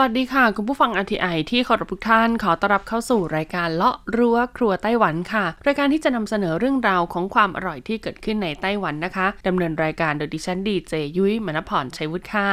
วัสดีค่ะ คุณผู้ฟัง RTI ที่เคารพทุกท่านขอต้อนรับเข้าสู่รายการเลาะรั้วครัวไต้หวันค่ะ รายการที่จะนำเสนอเรื่องราวของความอร่อยที่เกิดขึ้นในไต้หวันนะคะดำเนินรายการโดยดิฉันดีเจยุ้ยมณพรชัยวุฒิค่ะ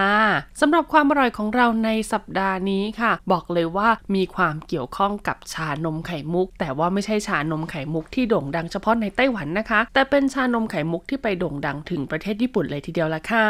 สำหรับความอร่อยของเราในสัปดาห์นี้ค่ะ บอกเลยว่ามีความเกี่ยวข้องกับชานมไข่มุก แต่ว่าไม่ใช่ชานมไข่มุกที่โด่งดังเฉพาะในไต้หวันนะคะ แต่เป็นชานมไข่มุกที่ไปโด่งดังถึงประเทศญี่ปุ่นเลยทีเดียวละค่ะ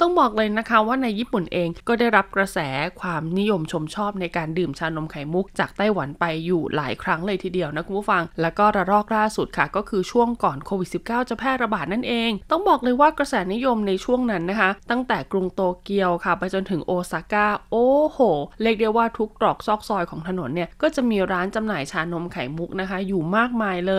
ต้องบอกเลยนะคะว่าในญี่ปุ่นเองก็ได้รับกระแสความนิยมชมชอบในการดื่มชานมไข่มุก จากไต้หวันไปอยู่หลายครั้งเลยทีเดียวนะคุณผู้ฟัง แล้วก็ระลอกล่าสุดค่ะ ก็คือช่วงก่อนโควิด -19 จะแพร่ระบาดนั่นเอง ต้องบอกเลยว่ากระแสนิยมในช่วงนั้นนะคะ ตั้งแต่กรุงโตเกียวค่ะ ไปจนถึงโอซาก้าโอ้โห เรียกได้ว่าทุกตรอกซอกซอยของถนนเนี่ยก็จะมีร้านจำหน่ายชานมไข่มุกนะคะ อยู่มากมายเล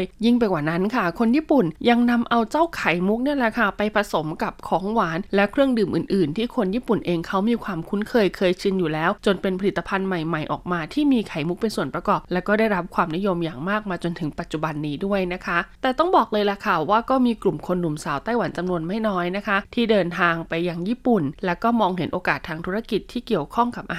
ย ยิ่งไปกว่านั้นค่ะ คนญี่ปุ่นยังนำเอาเจ้าไข่มุกเนี่ยแหละค่ะ ไปผสมกับของหวาน และเครื่องดื่มอื่น ๆ ที่คนญี่ปุ่นเองเขามีความคุ้นเคยเคยชินอยู่แล้วจนเป็นผลิตภัณฑ์ใหม่ๆ ออกมาที่มีไข่มุกเป็นส่วนประกอบ และก็ได้รับความนิยมอย่างมากมาจนถึงปัจจุบันนี้ด้วยนะคะ แต่ต้องบอกเลยล่ะค่ะว่าก็มีกลุ่มคนหนุ่มสาวไต้หวันจำนวนไม่น้อยนะคะ ที่เดินทางไปยังญี่ปุ่น แล้วก็มองเห็นโอกาสทางธุรกิจที่เกี่ยวข้องกับอา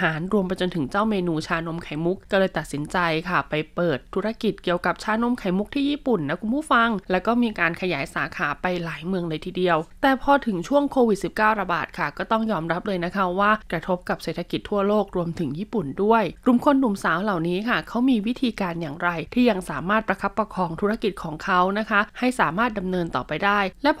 หาร รวมไปจนถึงเจ้าเมนูชานมไข่มุก ก็เลยตัดสินใจค่ะ ไปเปิดธุรกิจเกี่ยวกับชานมไข่มุกที่ญี่ปุ่นนะคุณผู้ฟัง แล้วก็มีการขยายสาขาไปหลายเมืองเลยทีเดียว แต่พอถึงช่วงโควิด -19 ระบาดค่ะ ก็ต้องยอมรับเลยนะคะว่ากระทบกับเศรษฐกิจทั่วโลกรวมถึงญี่ปุ่นด้วย กลุ่มคนหนุ่มสาวเหล่านี้ค่ะเขามีวิธีการอย่างไร ที่ยังสามารถประคับประคองธุรกิจของเขานะคะ ให้สามารถดำเนินต่อไปได้ และพ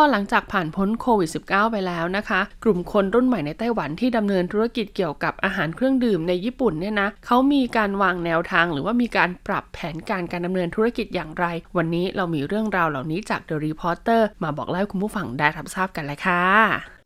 อหลังจากผ่านพ้นโควิด -19 ไปแล้วนะคะ กลุ่มคนรุ่นใหม่ในไต้หวันที่ดำเนินธุรกิจเกี่ยวกับอาหารเครื่องดื่มในญี่ปุ่นเนี่ยนะเขามีการวางแนวทาง หรือว่ามีการปรับแผนการการดำเนินธุรกิจอย่างไร วันนี้เรามีเรื่องราวเหล่านี้จาก The Reporter มาบอกเล่าคุณผู้ฟังได้รับทราบกันเลยค่ะ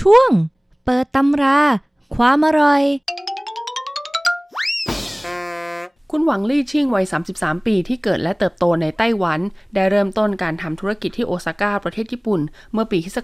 ช่วง เปิดตำรา ความอร่อย คุณหวังลี่ชิ่งวัย 33 ปีที่เกิดและเติบโตในไต้หวัน ได้เริ่มต้นการทำธุรกิจที่โอซาก้าประเทศญี่ปุ่น เมื่อปีคศ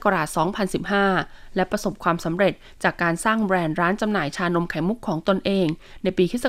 2015 และประสบความสำเร็จจากการสร้างแบรนด์ร้านจำหน่ายชานมไข่มุกของตนเอง ในปีคศ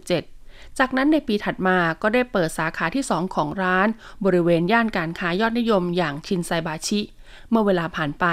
2017จากนั้นในปีถัดมาก็ได้เปิดสาขาที่ 2 ของร้าน บริเวณย่านการค้ายอดนิยมอย่างชินไซบาชิ เมื่อเวลาผ่านไป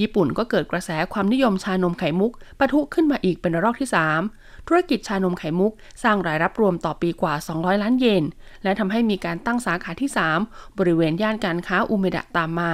ญี่ปุ่นก็เกิดกระแสความนิยมชานมไข่มุกปะทุขึ้นมาอีกเป็นรอกที่ 3 ธุรกิจชานมไข่มุก สร้างรายรับรวมต่อปีกว่า 200 ล้านเยน และทำให้มีการตั้งสาขาที่ 3 บริเวณย่านการค้าอุเมดะตามมา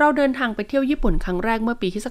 เราเดินทางไปเที่ยวญี่ปุ่นครั้งแรกเมื่อปีคศ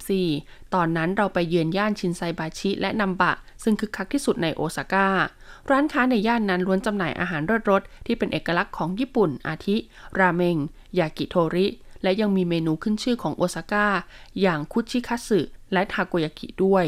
2014 ตอนนั้นเราไปเยือนย่านชินไซบาชิและนัมบะ ซึ่งคึกคักที่สุดในโอซาก้า ร้านค้าในย่านนั้นล้วนจำหน่ายอาหารรสรสที่เป็นเอกลักษณ์ของญี่ปุ่น อาทิ ราเมง ยากิโทริ และยังมีเมนูขึ้นชื่อของโอซาก้าอย่างคุชิคัสึและทาโกยากิด้วย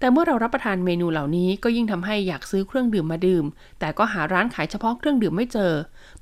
แต่เมื่อเรารับประทานเมนูเหล่านี้ก็ยิ่งทำให้อยากซื้อเครื่องดื่มมาดื่ม แต่ก็หาร้านขายเฉพาะเครื่องดื่มไม่เจอ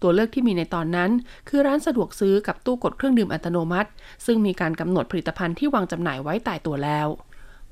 ตัวเลือกที่มีในตอนนั้น คือร้านสะดวกซื้อกับตู้กดเครื่องดื่มอัตโนมัติ ซึ่งมีการกำหนดผลิตภัณฑ์ที่วางจำหน่ายไว้ตายตัวแล้ว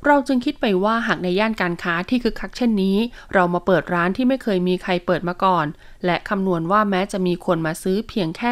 เราจึงคิดไปว่าหากในย่านการค้าที่คึกคักเช่นนี้ เรามาเปิดร้านที่ไม่เคยมีใครเปิดมาก่อน และคำนวณว่าแม้จะมีคนมาซื้อเพียงแค่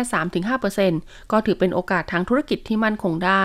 3-5%ก็ถือเป็นโอกาสทางธุรกิจที่มั่นคงได้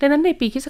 ดังนั้นในปีคศ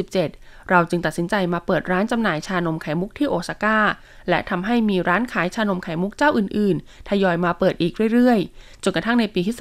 2017 เราจึงตัดสินใจมาเปิดร้านจำหน่ายชานมไข่มุกที่โอซาก้า และทำให้มีร้านขายชานมไข่มุกเจ้าอื่นๆ ทยอยมาเปิดอีกเรื่อยๆ จนกระทั่งในปีคศ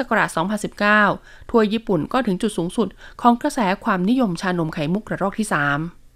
2019 ทั่วญี่ปุ่นก็ถึงจุดสูงสุด ของกระแสความนิยมชานมไข่มุกระลอกที่ 3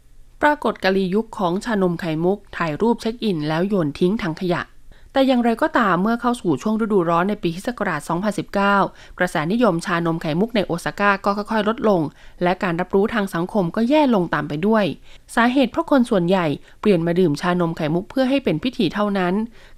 ปรากฏกาลียุคของชานมไข่มุก ถ่ายรูปเช็คอิน แล้วโยนทิ้งถังขยะ แต่อย่างไรก็ตามเมื่อเข้าสู่ช่วงฤดูร้อนในปีคศ2019 กระแสนิยมชานมไข่มุกในโอซาก้าก็ค่อยๆ ลดลง และการรับรู้ทางสังคมก็แย่ลงตามไปด้วย สาเหตุเพราะคนส่วนใหญ่เปลี่ยนมาดื่มชานมไข่มุกเพื่อให้เป็นพิธีเท่านั้น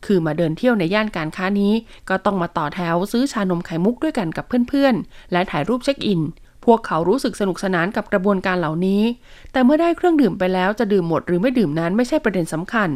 คือมาเดินเที่ยวในย่านการค้านี้ ก็ต้องมาต่อแถวซื้อชานมไข่มุกด้วยกันกับเพื่อนๆ และถ่ายรูปเช็คอิน พวกเขารู้สึกสนุกสนานกับกระบวนการเหล่านี้ แต่เมื่อได้เครื่องดื่มไปแล้วจะดื่มหมดหรือไม่ดื่มนั้นไม่ใช่ประเด็นสำคัญ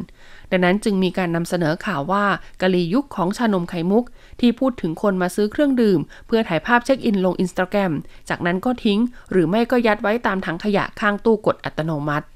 ดังนั้นจึงมีการนำเสนอข่าวว่ากะลียุคของชานมไข่มุก ที่พูดถึงคนมาซื้อเครื่องดื่ม เพื่อถ่ายภาพเช็คอินลงอินสตาแกรมจากนั้นก็ทิ้ง หรือไม่ก็ยัดไว้ตามถังขยะข้างตู้กดอัตโนมัติ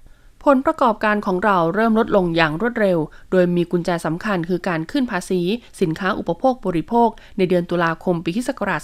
ผลประกอบการของเราเริ่มลดลงอย่างรวดเร็ว โดยมีกุญแจสำคัญคือการขึ้นภาษี สินค้าอุปโภคบริโภค ในเดือนตุลาคมปีที่ศักราช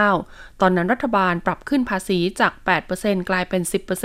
2019 ตอนนั้นรัฐบาลปรับขึ้นภาษีจาก 8%กลายเป็น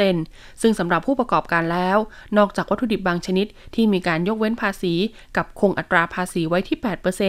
10%ซึ่งสำหรับผู้ประกอบการแล้ว นอกจากวัตถุดิบบางชนิดที่มีการยกเว้นภาษี กับคงอัตราภาษีไว้ที่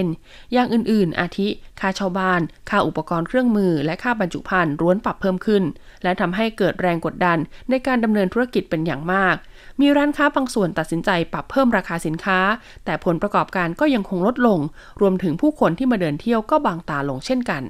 8%อย่างอื่นๆ อาทิค่าเช่าบ้าน ค่าอุปกรณ์เครื่องมือ และค่าบรรจุภัณฑ์ล้วนปรับเพิ่มขึ้น และทำให้เกิดแรงกดดันในการดำเนินธุรกิจเป็นอย่างมาก มีร้านค้าบางส่วนตัดสินใจปรับเพิ่มราคาสินค้า แต่ผลประกอบการก็ยังคงลดลง รวมถึงผู้คนที่มาเดินเที่ยวก็บางตาลงเช่นกัน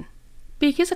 ปีคศ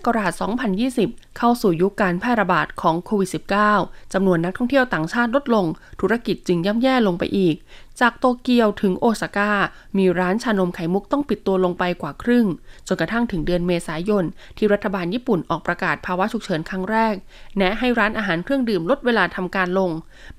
2020 เข้าสู่ยุคการแพร่ระบาดของโควิด -19 จำนวนนักท่องเที่ยวต่างชาติลดลง ธุรกิจจึงย่ำแย่ลงไปอีก จากโตเกียวถึงโอซาก้า มีร้านชานมไข่มุกต้องปิดตัวลงไปกว่าครึ่ง จนกระทั่งถึงเดือนเมษายน ที่รัฐบาลญี่ปุ่นออกประกาศภาวะฉุกเฉินครั้งแรก แนะให้ร้านอาหารเครื่องดื่มลดเวลาทำการลง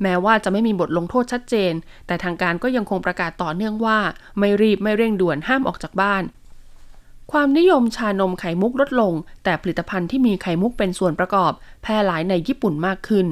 แม้ว่าจะไม่มีบทลงโทษชัดเจน แต่ทางการก็ยังคงประกาศต่อเนื่องว่า ไม่รีบไม่เร่งด่วนห้ามออกจากบ้านความนิยมชานมไข่มุกลดลง แต่ผลิตภัณฑ์ที่มีไข่มุกเป็นส่วนประกอบ แพร่หลายในญี่ปุ่นมากขึ้น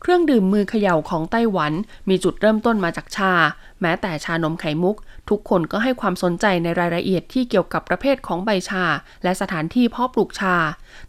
เครื่องดื่มมือเขย่าของไต้หวันมีจุดเริ่มต้นมาจากชา แม้แต่ชานมไข่มุก ทุกคนก็ให้ความสนใจในรายละเอียดที่เกี่ยวกับประเภทของใบชา และสถานที่เพาะปลูกชา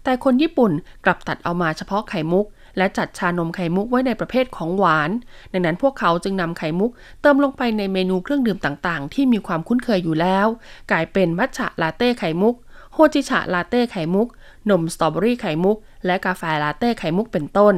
แต่คนญี่ปุ่นกลับตัดเอามาเฉพาะไข่มุก และจัดชานมไข่มุกไว้ในประเภทของหวาน ดังนั้นพวกเขาจึงนำไข่มุก เติมลงไปในเมนูเครื่องดื่มต่างๆ ที่มีความคุ้นเคยอยู่แล้ว กลายเป็นมัทฉะลาเต้ไข่มุกโฮจิชะลาเต้ไข่มุก นมสตรอเบอรี่ไข่มุก และกาแฟลาเต้ไข่มุกเป็นต้น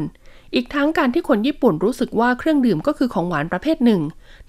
อีกทั้งการที่คนญี่ปุ่นรู้สึกว่าเครื่องดื่มก็คือของหวานประเภทหนึ่ง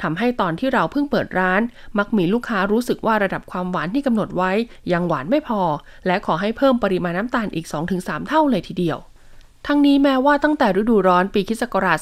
ทำให้ตอนที่เราเพิ่งเปิดร้าน มักมีลูกค้ารู้สึกว่าระดับความหวานที่กำหนดไว้ ยังหวานไม่พอ และขอให้เพิ่มปริมาณน้ำตาลอีก 2-3 เท่าเลยทีเดียวทั้งนี้แม้ว่าตั้งแต่ฤดูร้อนปีคิศกราช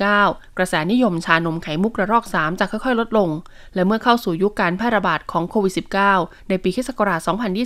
2019 กระแสนิยมชานมไข่มุกระลอก 3 จะค่อยๆ ลดลง และเมื่อเข้าสู่ยุคการแพร่ระบาดของโควิด -19 ในปีคิศกราช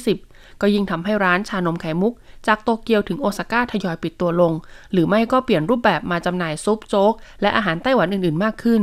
2020 ก็ยิ่งทำให้ร้านชานมไข่มุก จากโตเกียวถึงโอซาก้าทยอยปิดตัวลง หรือไม่ก็เปลี่ยนรูปแบบมาจำหน่ายซุปโจ๊ก และอาหารไต้หวันอื่นๆมากขึ้น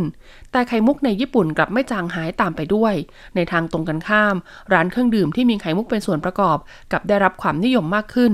แต่ไข่มุกในญี่ปุ่นกลับไม่จางหายตามไปด้วย ในทางตรงกันข้าม ร้านเครื่องดื่มที่มีไข่มุกเป็นส่วนประกอบกับได้รับความนิยมมากขึ้น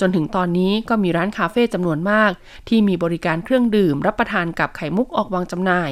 จนถึงตอนนี้ก็มีร้านคาเฟ่จำนวนมาก ที่มีบริการเครื่องดื่ม รับประทานกับไข่มุกออกวางจำหน่าย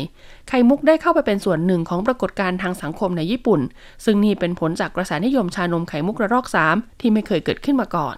ไข่มุกได้เข้าไปเป็นส่วนหนึ่งของปรากฏการณ์ทางสังคมในญี่ปุ่น ซึ่งนี่เป็นผลจากกระแสนิยมชานมไข่มุกระลอก 3 ที่ไม่เคยเกิดขึ้นมาก่อน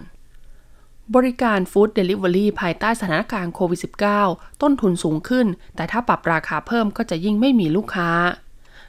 บริการ food delivery ภายใต้สถานการณ์โควิด -19 ต้นทุนสูงขึ้น แต่ถ้าปรับราคาเพิ่มก็จะยิ่งไม่มีลูกค้า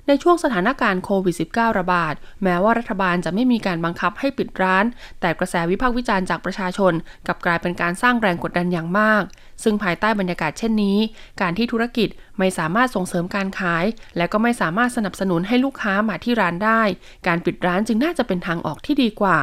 ในช่วงสถานการณ์โควิด -19 ระบาด แม้ว่ารัฐบาลจะไม่มีการบังคับให้ปิดร้าน แต่กระแสวิพากษ์วิจารณ์จากประชาชนกลับกลายเป็นการสร้างแรงกดดันอย่างมาก ซึ่งภายใต้บรรยากาศเช่นนี้ การที่ธุรกิจไม่สามารถส่งเสริมการขาย และก็ไม่สามารถสนับสนุนให้ลูกค้ามาที่ร้านได้ การปิดร้านจึงน่าจะเป็นทางออกที่ดีกว่า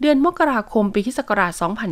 เดือนมกราคมปีคศ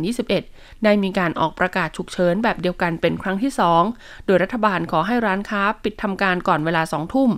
2021 ได้มีการออกประกาศฉุกเฉินแบบเดียวกันเป็นครั้งที่ 2 โดยรัฐบาลขอให้ร้านค้าปิดทำการก่อนเวลา 2 ทุ่ม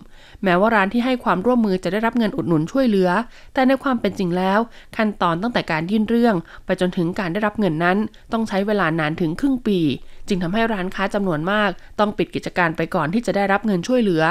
แม้ว่าร้านที่ให้ความร่วมมือจะได้รับเงินอุดหนุนช่วยเหลือ แต่ในความเป็นจริงแล้ว ขั้นตอนตั้งแต่การยื่นเรื่อง ไปจนถึงการได้รับเงินนั้น ต้องใช้เวลานานถึงครึ่งปี จึงทำให้ร้านค้าจำนวนมาก ต้องปิดกิจการไปก่อนที่จะได้รับเงินช่วยเหลือ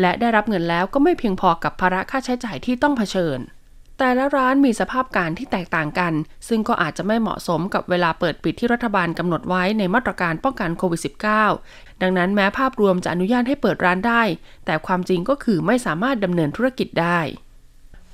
และได้รับเงินแล้วก็ไม่เพียงพอกับภาระค่าใช้จ่ายที่ต้องเผชิญ แต่ละร้านมีสภาพการที่แตกต่างกัน ซึ่งก็อาจจะไม่เหมาะสมกับเวลาเปิดปิดที่รัฐบาลกำหนดไว้ในมาตรการป้องกันโควิด -19 ดังนั้นแม้ภาพรวมจะอนุญาตให้เปิดร้านได้ แต่ความจริงก็คือไม่สามารถดำเนินธุรกิจได้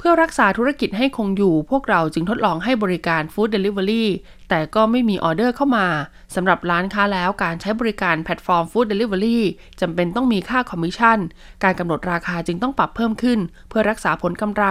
เพื่อรักษาธุรกิจให้คงอยู่ พวกเราจึงทดลองให้บริการ food delivery แต่ก็ไม่มีออเดอร์เข้ามาสำหรับร้านค้าแล้วการใช้บริการแพลตฟอร์ม food delivery จำเป็นต้องมีค่าคอมมิชชั่น การกำหนดราคาจึงต้องปรับเพิ่มขึ้น เพื่อรักษาผลกำไร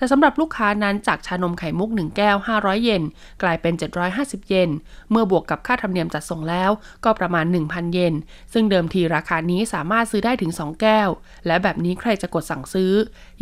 แต่สำหรับลูกค้านั้นจากชานมไข่มุก 1 แก้ว 500 เยนกลายเป็น 750 เยนเมื่อบวกกับค่าธรรมเนียมจัดส่งแล้วก็ประมาณ 1,000 เยนซึ่งเดิมทีราคานี้สามารถซื้อได้ถึง 2 แก้ว และแบบนี้ใครจะกดสั่งซื้อ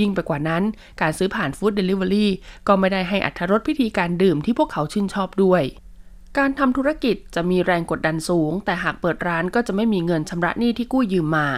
ยิ่งไปกว่านั้น การซื้อผ่านฟู้ดเดลิเวอรี่ก็ไม่ได้ให้อัตรสพิธีการดื่มที่พวกเขาชื่นชอบด้วยการทำธุรกิจจะมีแรงกดดันสูง แต่หากเปิดร้านก็จะไม่มีเงินชำระหนี้ที่กู้ยืมมา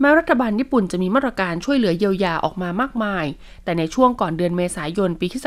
แม้รัฐบาลญี่ปุ่นจะมีมาตรการช่วยเหลือเยียวยาออกมามากมาย แต่ในช่วงก่อนเดือนเมษายนปีคศ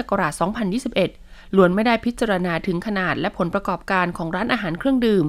2021 ล้วนไม่ได้พิจารณาถึงขนาดและผลประกอบการของร้านอาหารเครื่องดื่ม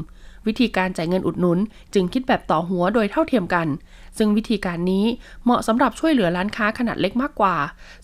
วิธีการจ่ายเงินอุดหนุน จึงคิดแบบต่อหัวโดยเท่าเทียมกัน ซึ่งวิธีการนี้เหมาะสำหรับช่วยเหลือร้านค้าขนาดเล็กมากกว่า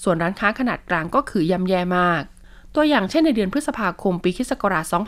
ส่วนร้านค้าขนาดกลางก็คือยำแย่มาก ตัวอย่างเช่นในเดือนพฤษภาคมปีคศ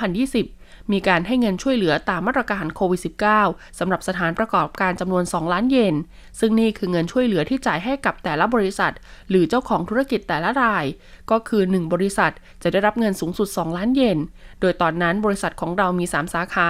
2020 มีการให้เงินช่วยเหลือตามมาตรการโควิด -19 สำหรับสถานประกอบการจำนวน 2 ล้านเยน ซึ่งนี่คือเงินช่วยเหลือที่จ่ายให้กับแต่ละบริษัท หรือเจ้าของธุรกิจแต่ละราย ก็คือ 1 บริษัทจะได้รับเงินสูงสุด 2 ล้านเยน โดยตอนนั้นบริษัทของเรามี 3 สาขา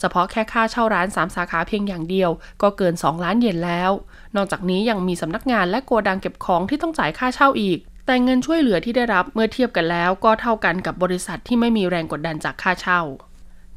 เฉพาะแค่ค่าเช่าร้าน 3 สาขาเพียงอย่างเดียว ก็เกิน 2 ล้านเยนแล้ว นอกจากนี้ยังมีสำนักงานและโกดังเก็บของที่ต้องจ่ายค่าเช่าอีกแต่เงินช่วยเหลือที่ได้รับเมื่อเทียบกันแล้วก็เท่ากันกับบริษัทที่ไม่มีแรงกดดันจากค่าเช่า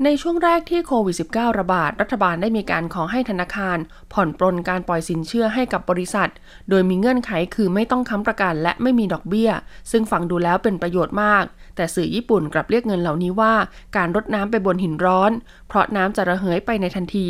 ในช่วงแรกที่โควิด -19 ระบาด รัฐบาลได้มีการขอให้ธนาคาร ผ่อนปลนการปล่อยสินเชื่อให้กับบริษัท โดยมีเงื่อนไขคือไม่ต้องค้ำประกันและไม่มีดอกเบี้ย ซึ่งฟังดูแล้วเป็นประโยชน์มาก แต่สื่อญี่ปุ่นกลับเรียกเงินเหล่านี้ว่าการรดน้ำไปบนหินร้อน เพราะน้ำจะระเหยไปในทันที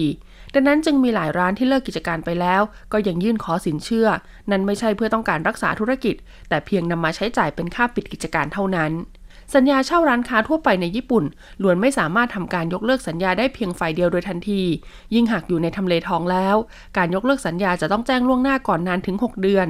ดังนั้นจึงมีหลายร้านที่เลิกกิจการไปแล้ว ก็ยังยื่นขอสินเชื่อ นั้นไม่ใช่เพื่อต้องการรักษาธุรกิจ แต่เพียงนำมาใช้จ่ายเป็นค่าปิดกิจการเท่านั้น สัญญาเช่าร้านค้าทั่วไปในญี่ปุ่นล้วนไม่สามารถทำการยกเลิกสัญญาได้เพียงฝ่ายเดียวโดยทันที ยิ่งหากอยู่ในทำเลทองแล้ว การยกเลิกสัญญาจะต้องแจ้งล่วงหน้าก่อนนานถึง 6 เดือน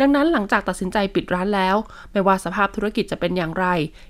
ดังนั้นหลังจากตัดสินใจปิดร้านแล้ว ไม่ว่าสภาพธุรกิจจะเป็นอย่างไร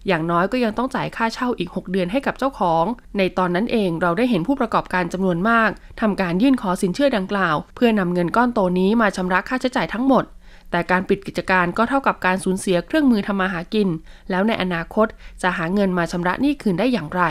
อย่างน้อยก็ยังต้องจ่ายค่าเช่าอีก 6 เดือนให้กับเจ้าของ ในตอนนั้นเองเราได้เห็นผู้ประกอบการจำนวนมากทำการยื่นขอสินเชื่อดังกล่าว เพื่อนำเงินก้อนโตนี้มาชำระค่าใช้จ่ายทั้งหมด แต่การปิดกิจการก็เท่ากับการสูญเสียเครื่องมือทำมาหากิน แล้วในอนาคตจะหาเงินมาชำระหนี้คืนได้อย่างไร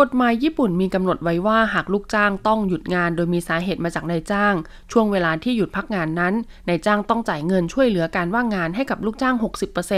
กฎหมายญี่ปุ่นมีกำหนดไว้ว่าหากลูกจ้างต้องหยุดงานโดยมีสาเหตุมาจากนายจ้าง ช่วงเวลาที่หยุดพักงานนั้นนายจ้างต้องจ่ายเงินช่วยเหลือการว่างงานให้กับลูกจ้าง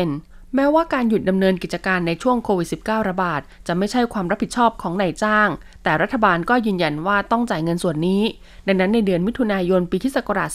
60% แม้ว่าการหยุดดำเนินกิจการในช่วงโควิด -19 ระบาด จะไม่ใช่ความรับผิดชอบของนายจ้าง แต่รัฐบาลก็ยืนยันว่าต้องจ่ายเงินส่วนนี้ ดังนั้นในเดือนมิถุนายนปีที่ศักราช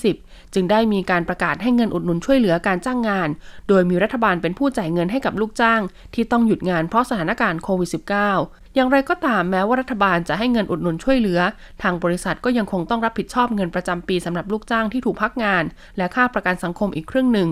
2020 จึงได้มีการประกาศให้เงินอุดหนุนช่วยเหลือการจ้างงาน โดยมีรัฐบาลเป็นผู้จ่ายเงินให้กับลูกจ้าง ที่ต้องหยุดงานเพราะสถานการณ์โควิด -19 อย่างไรก็ตามแม้ว่ารัฐบาลจะให้เงินอุดหนุนช่วยเหลือ ทางบริษัทก็ยังคงต้องรับผิดชอบเงินประจำปีสำหรับลูกจ้างที่ถูกพักงาน และค่าประกันสังคมอีกครึ่งหนึ่ง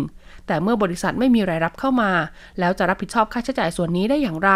แต่เมื่อบริษัทไม่มีรายรับเข้ามา แล้วจะรับผิดชอบค่าใช้จ่ายส่วนนี้ได้อย่างไร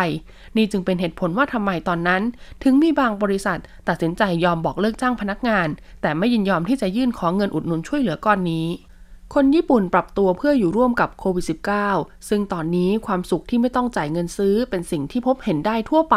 นี่จึงเป็นเหตุผลว่าทำไมตอนนั้น ถึงมีบางบริษัท ตัดสินใจยอมบอกเลิกจ้างพนักงาน แต่ไม่ยินยอมที่จะยื่นขอเงินอุดหนุนช่วยเหลือก้อนนี้คนญี่ปุ่นปรับตัวเพื่ออยู่ร่วมกับโควิด -19 ซึ่งตอนนี้ความสุขที่ไม่ต้องจ่ายเงินซื้อเป็นสิ่งที่พบเห็นได้ทั่วไป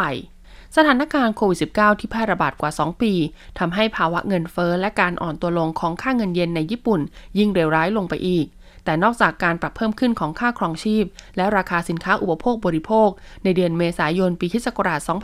สถานการณ์โควิด -19 ที่แพร่ระบาดกว่า 2 ปีทำให้ภาวะเงินเฟ้อและการอ่อนตัวลงของค่าเงินเยนในญี่ปุ่น ยิ่งเลวร้ายลงไปอีก แต่นอกจากการปรับเพิ่มขึ้นของค่าครองชีพ และราคาสินค้าอุปโภคบริโภค ในเดือนเมษายนปีคศ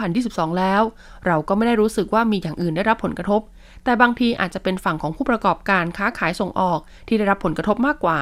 2022 แล้ว เราก็ไม่ได้รู้สึกว่ามีอย่างอื่นได้รับผลกระทบ แต่บางทีอาจจะเป็นฝั่งของผู้ประกอบการค้าขายส่งออกที่ได้รับผลกระทบมากกว่า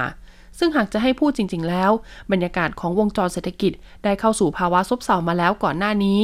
ซึ่งหากจะให้พูดจริง ๆ แล้ว บรรยากาศของวงจรเศรษฐกิจได้เข้าสู่ภาวะซบเซามาแล้วก่อนหน้านี้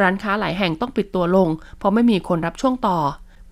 ร้านค้าหลายแห่งต้องปิดตัวลง เพราะไม่มีคนรับช่วงต่อ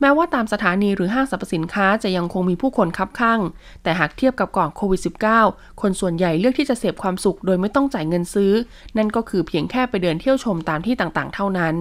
แม้ว่าตามสถานีหรือห้างสรรพสินค้าจะยังคงมีผู้คนคับข้าง แต่หากเทียบกับก่อนโควิด -19 คนส่วนใหญ่เลือกที่จะเสพความสุขโดยไม่ต้องจ่ายเงินซื้อ นั่นก็คือเพียงแค่ไปเดินเที่ยวชมตามที่ต่างๆ เท่านั้น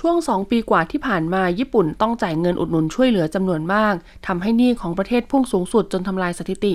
ช่วง 2 ปีกว่าที่ผ่านมาญี่ปุ่นต้องจ่ายเงินอุดหนุนช่วยเหลือจำนวนมาก ทำให้หนี้ของประเทศพุ่งสูงสุดจนทำลายสถิติ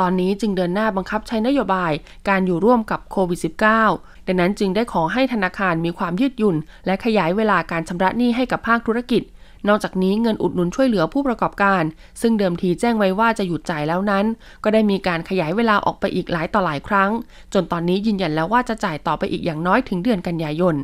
ตอนนี้จึงเดินหน้าบังคับใช้นโยบายการอยู่ร่วมกับโควิด -19 ดังนั้นจึงได้ขอให้ธนาคารมีความยืดหยุ่น และขยายเวลาการชำระหนี้ให้กับภาคธุรกิจ นอกจากนี้เงินอุดหนุนช่วยเหลือผู้ประกอบการ ซึ่งเดิมทีแจ้งไว้ว่าจะหยุดจ่ายแล้วนั้น ก็ได้มีการขยายเวลาออกไปอีกหลายต่อหลายครั้ง จนตอนนี้ยืนยันแล้วว่าจะจ่ายต่อไปอีกอย่างน้อยถึงเดือนกันยายน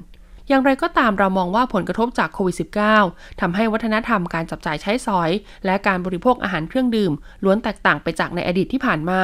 อย่างไรก็ตามเรามองว่าผลกระทบจากโควิด -19 ทำให้วัฒนธรรมการจับจ่ายใช้สอย และการบริโภคอาหารเครื่องดื่ม ล้วนแตกต่างไปจากในอดีตที่ผ่านมา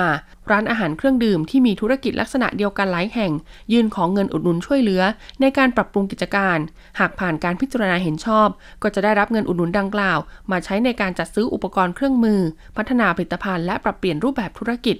ร้านอาหารเครื่องดื่มที่มีธุรกิจลักษณะเดียวกันหลายแห่ง ยื่นของเงินอุดหนุนช่วยเหลือ ในการปรับปรุงกิจการ หากผ่านการพิจารณาเห็นชอบ ก็จะได้รับเงินอุดหนุนดังกล่าว มาใช้ในการจัดซื้ออุปกรณ์เครื่องมือ พัฒนาผลิตภัณฑ์และปรับเปลี่ยนรูปแบบธุรกิจ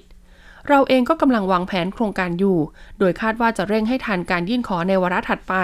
เราเองก็กำลังวางแผนโครงการอยู่ โดยคาดว่าจะเร่งให้ทันการยื่นขอในวาระถัดไป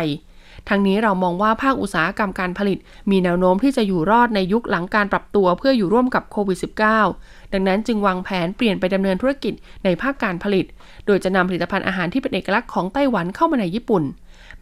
ทั้งนี้เรามองว่าภาคอุตสาหกรรมการผลิต มีแนวโน้มที่จะอยู่รอดในยุคหลังการปรับตัวเพื่ออยู่ร่วมกับโควิด -19 ดังนั้นจึงวางแผนเปลี่ยนไปดำเนินธุรกิจในภาคการผลิต โดยจะนำผลิตภัณฑ์อาหารที่เป็นเอกลักษณ์ของไต้หวันเข้ามาในญี่ปุ่น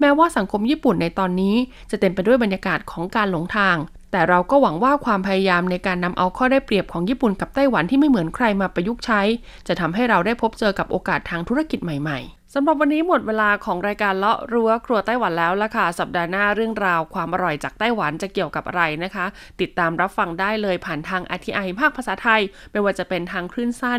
แม้ว่าสังคมญี่ปุ่นในตอนนี้จะเต็มไปด้วยบรรยากาศของการหลงทางแต่เราก็หวังว่าความพยายามในการนำเอาข้อได้เปรียบของญี่ปุ่นกับไต้หวันที่ไม่เหมือนใครมาประยุกต์ใช้ จะทำให้เราได้พบเจอกับโอกาสทางธุรกิจใหม่ๆ สำหรับวันนี้หมดเวลาของรายการเลาะรั้วครัวไต้หวันแล้วละค่ะ สัปดาห์หน้าเรื่องราวความอร่อยจากไต้หวันจะเกี่ยวกับอะไรนะคะ ติดตามรับฟังได้เลยผ่านทาง RTI ภาคภาษาไทย ไม่ว่าจะเป็นทางคลื่นสั้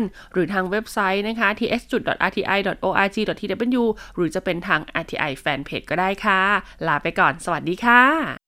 น หรือทางเว็บไซต์นะคะ ts.rti.org.tw หรือจะเป็นทาง RTI Fanpage ก็ได้ค่ะ ลาไปก่อน สวัสดีค่ะ